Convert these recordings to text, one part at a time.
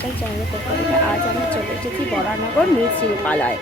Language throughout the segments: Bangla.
লাইফস্টাইল চ্যানেলের পক্ষ থেকে আজ আমি চলে এসেছি বরানগর মৃৎশিল্পালয়।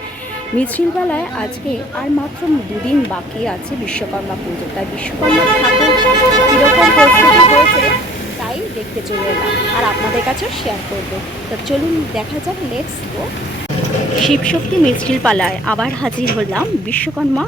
মৃৎশিল্পালয় আজকে আর মাত্র দুদিন বাকি আছে বিশ্বকর্মা পুজো। তাই বিশ্বকর্মা ঠাকুর কীরকম প্রস্তুতি হয়েছে, তাই দেখতে চলে এলাম আর আপনাদের কাছেও শেয়ার করব। তো চলুন দেখা যাক লেটস গো শিবশক্তি মৃৎশিল্পালয় আবার হাজির হলাম বিশ্বকর্মা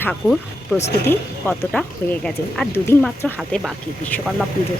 ঠাকুর। প্রস্তুতি কতটা হয়ে গেছে? আর দুদিন মাত্র হাতে বাকি বিশ্বকর্মা পুজো।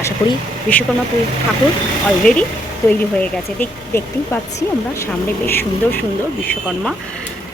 আশা করি বিশ্বকর্মা ঠাকুর অলরেডি তৈরি হয়ে গেছে। দেখ, দেখতেই পাচ্ছি আমরা সামনে বেশ সুন্দর সুন্দর বিশ্বকর্মা।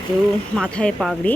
কেউ মাথায় পাগড়ি।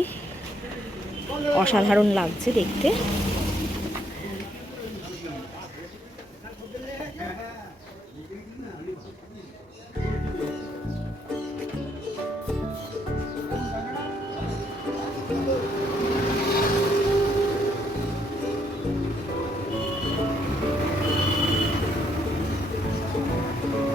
অসাধারণ লাগছে দেখতে।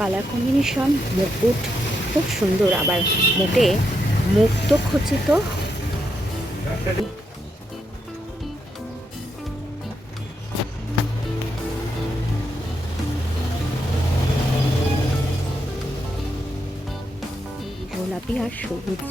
কালার কম্বিনেশন, মুকুট, খুব সুন্দর আবার মুখে মুক্ত খচিত। গোলাপি আর সবুজ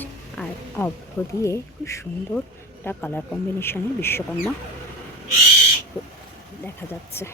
আর অভ্র দিয়ে খুব সুন্দর একটা কালার কম্বিনেশনে বিশ্বকর্মা দেখা যাচ্ছে।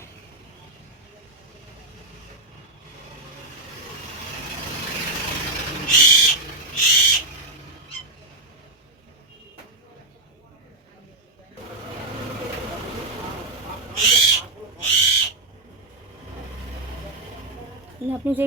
আপনি যে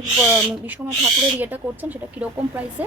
বিশ্বনাথ ঠাকুরের ইয়েটা করছেন সেটা কীরকম প্রাইসে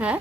হ্যাঁ।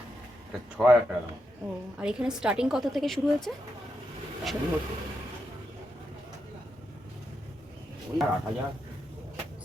এটা ছ হাজার টাকা। ও আর এখানে স্টার্টিং কত থেকে শুরু হয়েছে?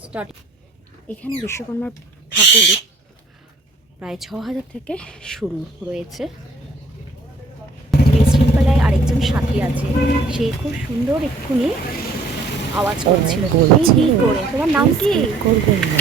স্টার্ট এখানে বিশ্বকর্মার ঠাকুর প্রায় ছ হাজার থেকে শুরু রয়েছে। শৃঙ্খলায় আরেকজন সাথী আছে। সে খুব সুন্দর এক্ষুনি আওয়াজ করছিল। কি করে। তোমার নাম কি? করবেন না।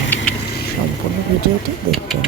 সম্পূর্ণ ভিডিওটি দেখবেন।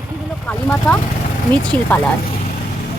এটি হলো কালীমাতা মৃৎশিল্পালয়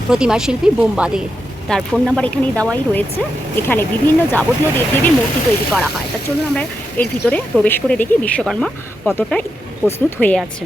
প্রতিমা শিল্পী বোম্বাদে। তার ফোন নাম্বার এখানেই দেওয়াই রয়েছে। এখানে বিভিন্ন যাবতীয় দেবদেবীর মূর্তি তৈরি করা হয়। তার চলুন আমরা এর ভিতরে প্রবেশ করে দেখি বিশ্বকর্মা কতটা প্রস্তুত হয়ে আছে।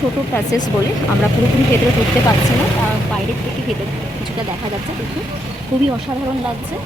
ছোট প্যাসেজ বলে আমরা পুরোপুরি ভেতরে ঢুকতে পারছি না বাইরের থেকে ভেতরে কিছুটা দেখা যাচ্ছে। দেখুন, খুবই অসাধারণ লাগছে।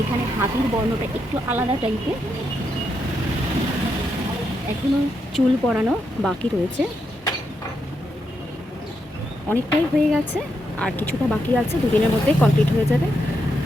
এখানে হাতির বর্ণটা একটু আলাদা টাইপের এখনও চুল পরানো বাকি রয়েছে। অনেকটাই হয়ে গেছে, আর কিছুটা বাকি আছে। দুদিনের মধ্যে কমপ্লিট হয়ে যাবে।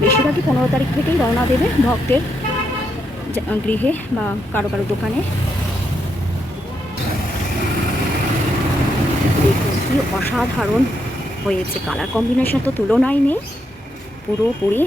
বেশিরভাগই পনেরো তারিখ থেকেই রওনা দেবে ভক্তের গৃহে বা কারও কারও দোকানে। কি অসাধারণ। হয়েছে কালার কম্বিনেশন তো তুলনাই নেই। পুরোপুরি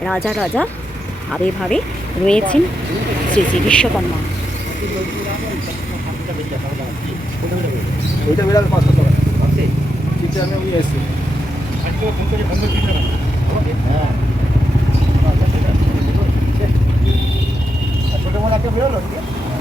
রাজা রাজা ভাবে ভাবে রয়েছেন শ্রী শ্রী বিশ্বকর্মা। হ্যাঁ।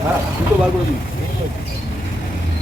হ্যাঁ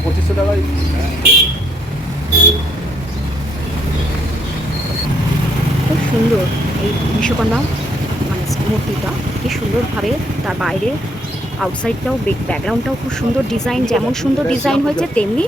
পঁচিশশো টাকায়। খুব সুন্দর এই বিশ্বকর্মা মানে মূর্তিটা। কি সুন্দরভাবে তার বাইরে আউটসাইডটাও ব্যাকগ্রাউন্ডটাও খুব সুন্দর ডিজাইন যেমন সুন্দর ডিজাইন হয়েছে, তেমনি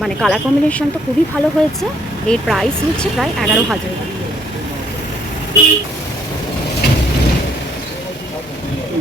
মানে কালার কম্বিনেশন তো খুবই ভালো হয়েছে। এর প্রাইস হচ্ছে প্রায় এগারো হাজার।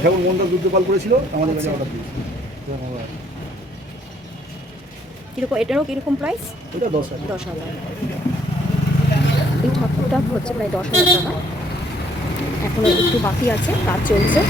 ঠাকুর মন্ডল দুধ করেছিল, আমাদের কাছে অর্ডার দিয়েছিল। কীরকম এটারও কীরকম প্রাইস দশ হাজার। এই ঠাকুরটা হচ্ছে প্রায় দশ হাজার টাকা। এখনও একটু বাকি আছে কাজ চলছে।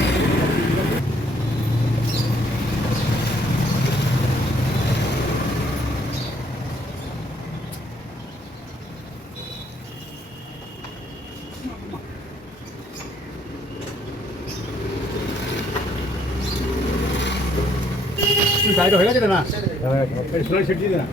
সাইড হয়ে গেছে না? না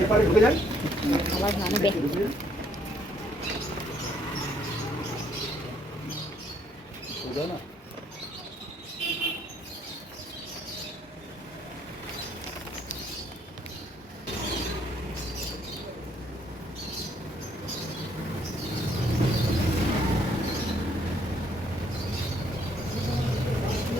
এপারে ঢুকে যান আবার আনবে সোজা না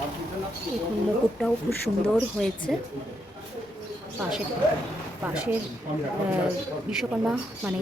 দেখুন মুকুটটাও খুব সুন্দর হয়েছে। পাশের পাশের বিশ্বকর্মা মানে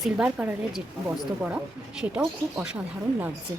সিলভার কালারের যে বস্ত্র পরা, সেটাও খুব অসাধারণ লাগছে।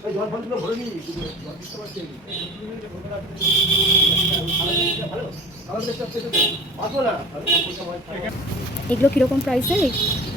এগুলো কীরকম প্রাইসের এই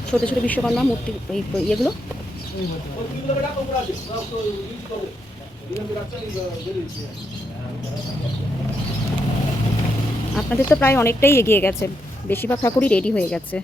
ছোটো ছোটো বিশ্বকর্মা মূর্তি, এই ইয়েগুলো? আপনাদের তো প্রায় অনেকটাই এগিয়ে গেছে। বেশিরভাগ ঠাকুরই রেডি হয়ে গেছে।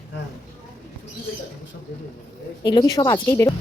এগুলো কি সব আজকেই বেরো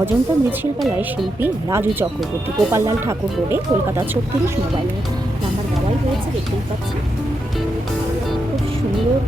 অজন্তা মৃৎশিল্পালয় শিল্পী রাজু চক্রবর্তী। গোপাললাল ঠাকুর রোডে কলকাতা ছত্রিশ মোবাইল নাম্বার দেওয়াই রয়েছে দেখতেই পাচ্ছি খুব সুন্দর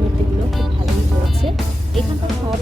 মূর্তিগুলো খুব ভালোই হয়েছে। এখানকার সব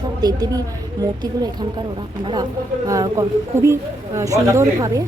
সব দেবদেবীর মূর্তিগুলো এখানকার ওরা আমরা খুবই সুন্দরভাবে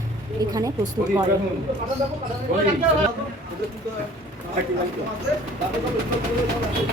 এখানে প্রস্তুত করেন।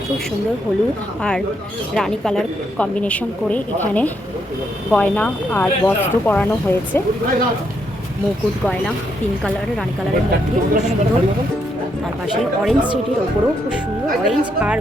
খুব সুন্দর হলুদ আর রানী কালার কম্বিনেশন করে এখানে গয়না আর বস্ত্র পরানো হয়েছে। মুকুট গয়না, পিঙ্ক কালারের রানী কালারের মধ্যে খুব সুন্দর। তার পাশে অরেঞ্জ শেডের ওপরও খুব সুন্দর অরেঞ্জ আর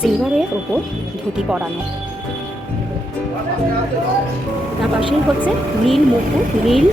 সিলভারের ওপর ধুতি পরানো। তার পাশেই হচ্ছে নীল মুকুট, নীল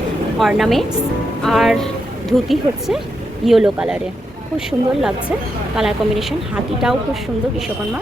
অর্নামেন্টস আর ধুতি হচ্ছে ইয়েলো কালারে খুব সুন্দর লাগছে। কালার কম্বিনেশন হাতিটাও খুব সুন্দর বিশ্বকর্মা।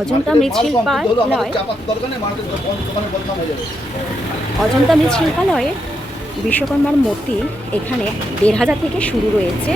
অজন্তা মৃৎশিল্পালয় অজন্তা মৃৎশিল্পালয়ে বিশ্বকর্মার মূর্তি এখানে দেড় হাজার থেকে শুরু রয়েছে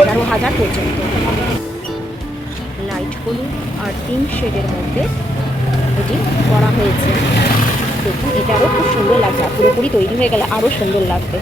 এগারো হাজার পর্যন্ত। লাইট হলুদ আর পিঙ্ক শেডের মধ্যে এটি করা হয়েছে। দেখুন, এটা আরও খুব সুন্দর লাগছে, পুরোপুরি তৈরি হয়ে গেলে আরও সুন্দর লাগবে।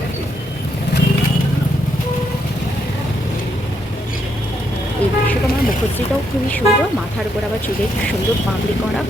এই বিশ্বকর্মার মুখশ্রীটাও খুবই সুন্দর, মাথার উপর আবার চুলে খুব সুন্দর পাগড়ি করা,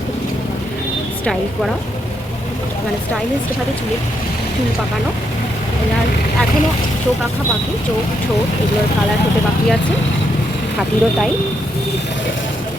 স্টাইল করা মানে স্টাইলিশভাবে চুলে চুল পাকানো। এনার এখনও চোখ আঁকা বাকি, চোখ, ঠোঁট, এগুলোর কালার হতে বাকি আছে। হাতিরও তাই।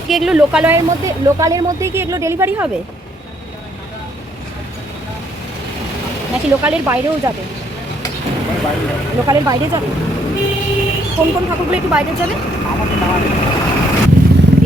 কি এগুলো লোকালয়ের মধ্যে, লোকালের মধ্যেই কি এগুলো ডেলিভারি হবে? নাকি লোকালের বাইরেও যাবে? লোকালের বাইরে যাবে? কোন কোন ঠাকুরগুলো একটু বাইরে যাবে?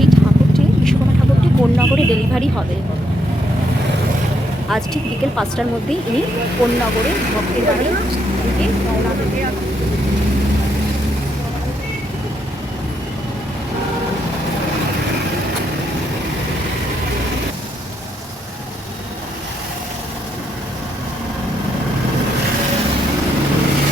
এই ঠাকুরটি, বিশ্বকর্মা ঠাকুরটি কোন্নগরে ডেলিভারি হবে? আজ ঠিক বিকেল পাঁচটার মধ্যেই ইনি কোন্নগরে ভক্তের বাড়ি থেকে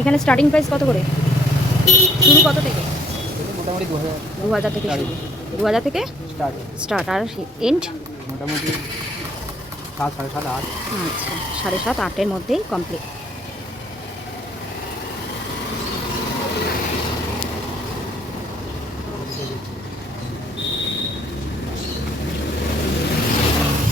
এখানে স্টার্টিং প্রাইস কত করে? শুরু কত থেকে? মোটামুটি দু হাজার থেকে শুরু। দু হাজার থেকে স্টার্ট। স্টার্ট আর এন্ড মোটামুটি সাত সাড়ে সাত আট। আচ্ছা সাড়ে সাত আটের মধ্যেই কমপ্লিট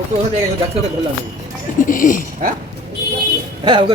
ওকে ওকে ধরলাম। হ্যাঁ? হ্যাঁ ওকে।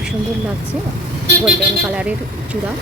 খুব সুন্দর লাগছে। গোল্ডেন কালারের চূড়া।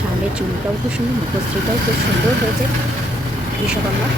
সামনের চুলটাও খুব সুন্দর, মুখশ্রীটাও খুব সুন্দর হয়েছে। বিশ্বকর্মা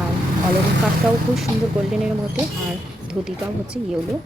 আর অলঙ্কারটাও খুব সুন্দর গোল্ডেনের মধ্যে। আর ধুতিটাও হচ্ছে ইয়েলো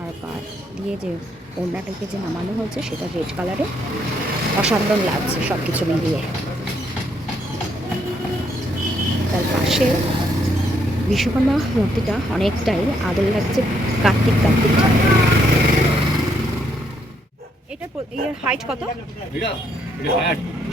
আর কাঠ দিয়ে যে ওড়নাটাকে যে নামানো হয়েছে, সেটা রেড কালারে অসাধারণ লাগছে সব কিছু মিলিয়ে। তার পাশে বিশ্বকর্মা মূর্তিটা অনেকটাই আদর লাগছে কার্তিক কার্তিক ঠাকুর হাইট কত?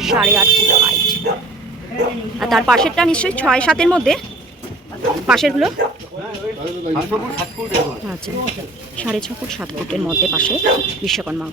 সাড়ে আট ফুট হাইট আর তার পাশেরটা নিশ্চয়ই ছয় সাতের মধ্যে? পাশেরগুলো। আচ্ছা সাড়ে ছ ফুট সাত ফুটের মধ্যে পাশে বিশ্বকর্মা।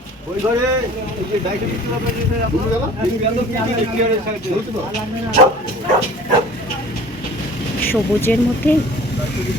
সবুজের মধ্যে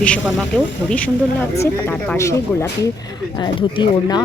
বিশ্বকর্মাকেও খুবই সুন্দর লাগছে। তার পাশে গোলাপি ধুতি, ওড়না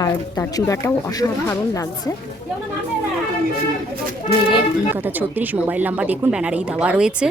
আর তার চূড়াটাও অসাধারণ লাগছে। কথা ছত্রিশ মোবাইল নাম্বার দেখুন, ব্যানারেই দেওয়া রয়েছে।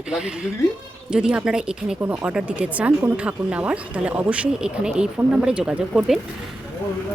যদি আপনারা এখানে কোনো অর্ডার দিতে চান, কোনো ঠাকুর নেওয়ার, তাহলে অবশ্যই এখানে এই ফোন নাম্বারে যোগাযোগ করবেন।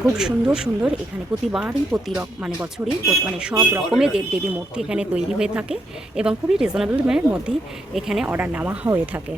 খুব সুন্দর সুন্দর এখানে প্রতিবারই প্রতি মানে বছরই মানে সব রকমের দেব দেবী মূর্তি এখানে তৈরি হয়ে থাকে এবং খুবই রিজনেবল মধ্যে এখানে অর্ডার নেওয়া হয়ে থাকে।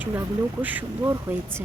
চূড়াগুলোও খুব সুন্দর হয়েছে।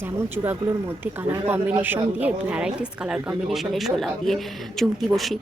যেমন চূড়াগুলোর মধ্যে কালার কম্বিনেশন দিয়ে ভ্যারাইটিস কালার কম্বিনেশনে শোলা দিয়ে চুমকি বসি,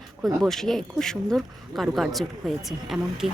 বসিয়ে খুব সুন্দর কারুকার্য হয়েছে। এমনকি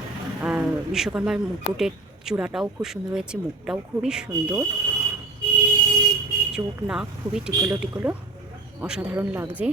বিশ্বকর্মার মুকুটের চূড়াটাও খুব সুন্দর হয়েছে, মুখটাও খুবই সুন্দর। চোখ, নাক খুবই টিকলো টিকলো, অসাধারণ লাগছে।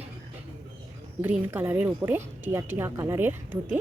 গ্রিন কালারের উপরে, টিয়া টিয়া কালারের ধুতি।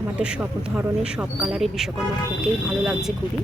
আমার তো সব ধরনের, সব কালারের বিশ্বকর্মা থেকেই ভালো লাগছে খুবই।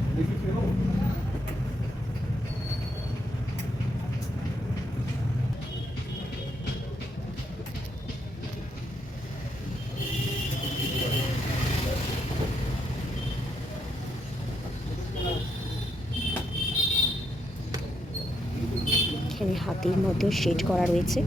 এখানে মধ্যে শেড করা রয়েছে।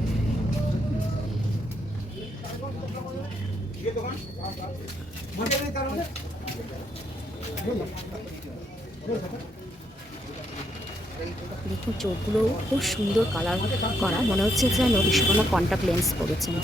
দেখুন চোখগুলো খুব সুন্দর কালার করা। মনে হচ্ছে যেন বিশ্বকর্মা কন্টাক্ট লেন্স পরেছেন।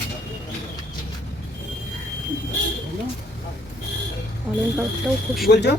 অলঙ্কারটাও খুব সুন্দর।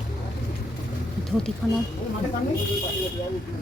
ধুতিখানা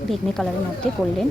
বেগনি কালারের মধ্যে করলেন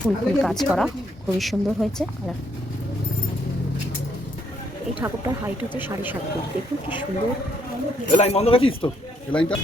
ফুল ফুল কাজ করা খুবই সুন্দর হয়েছে। এই ঠাকুরটার হাইট হচ্ছে সাড়ে সাত ফুট দেখুন কি সুন্দর। এ লাইন বন্ধ করছিস তো? লাইনটা।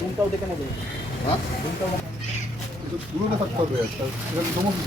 রুমটাও দেখে নেবে। হ্যাঁ? পুরোটা থাকতে হবে এরকম সমস্ত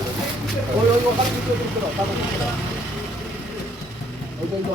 ওই ওই ওখানে ওইটা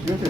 ঠিক আছে?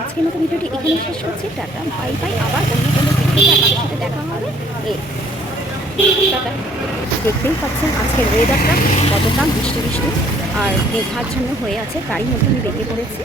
আজকের মতো ভিডিওটি এখানে শেষ করছি। Tata, bye bye. আবার অন্য কোনো ভিডিওতে আপনাদের সাথে দেখা হবে। এ দেখতেই পাচ্ছেন আজকের ওয়েদারটা কতটা বৃষ্টি বৃষ্টি আর মেঘাচ্ছন্ন হয়ে আছে, তারই মধ্যে আমি বেরিয়ে পড়েছি।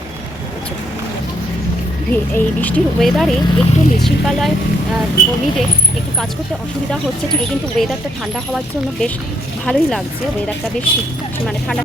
এই বৃষ্টির ওয়েদারে একটু মৃত্তিকালয় কমিদের একটু কাজ করতে অসুবিধা হচ্ছে ঠিকই, কিন্তু ওয়েদারটা ঠান্ডা হওয়ার জন্য বেশ ভালোই লাগছে ওয়েদারটা বেশ মানে ঠান্ডা